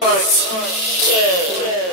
Arts. Yeah.